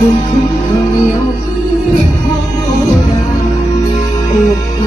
บุญคุณข้าเหนียวที่ของโบราณโอ้โห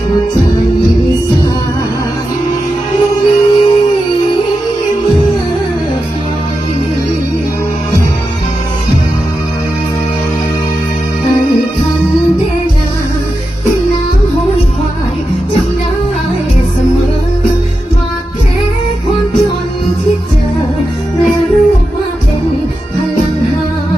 ทุกใจ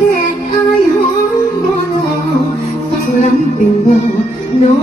แดดอายหอมบ่หนอฟักหลังเป็นบ่โนอ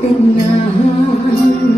แต่งงาน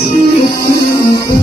ชีวิตจริงเป็น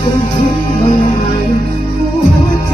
คนทุกข์บลายหัวใจ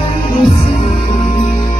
สั่น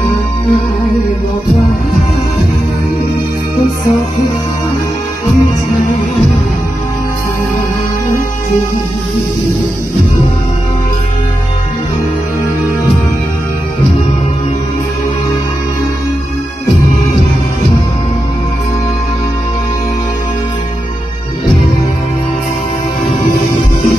หากอายบอกว่าต้องสอบให้ความใจจริง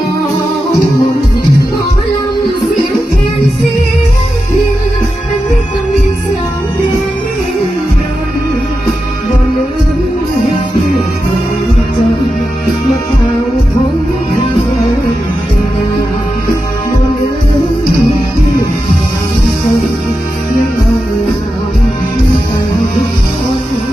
Oh.